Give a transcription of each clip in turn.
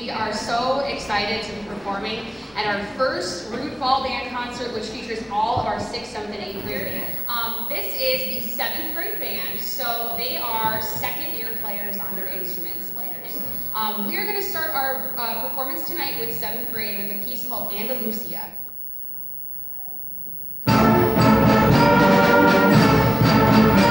We are so excited to be performing at our first Root Fall Band concert, which features all of our 6th, 7th, and 8th grade. Um, this is the 7th grade band, so they are second year players on their instruments. Um, we are going to start our uh, performance tonight with 7th grade with a piece called Andalucia.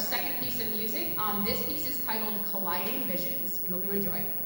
Second piece of music. Um, this piece is titled Colliding Visions. We hope you enjoy. Thank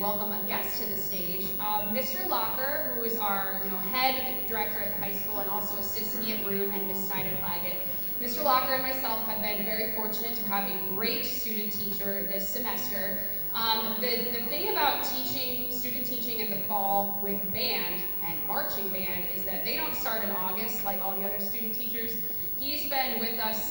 welcome a guest to the stage. Uh, Mr. Locker, who is our you know, head director at the high school and also assists me at Root and Miss Snyder Claggett. Mr. Locker and myself have been very fortunate to have a great student teacher this semester. Um, the, the thing about teaching, student teaching in the fall with band and marching band is that they don't start in August like all the other student teachers. He's been with us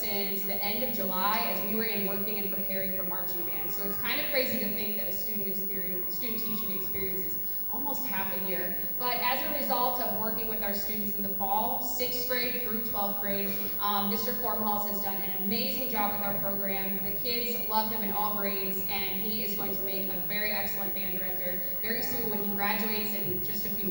since the end of July as we were in working and preparing for marching band. So it's kind of crazy to think that a student experience, student teaching experience is almost half a year. But as a result of working with our students in the fall, sixth grade through 12th grade, um, Mr. Formhals has done an amazing job with our program. The kids love him in all grades, and he is going to make a very excellent band director very soon when he graduates in just a few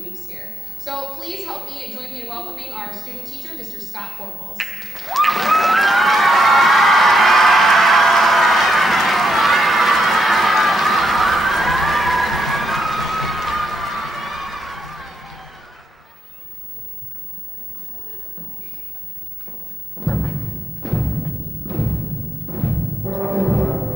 weeks here. So please help me join me in welcoming our student teacher, Mr. Scott Formhals.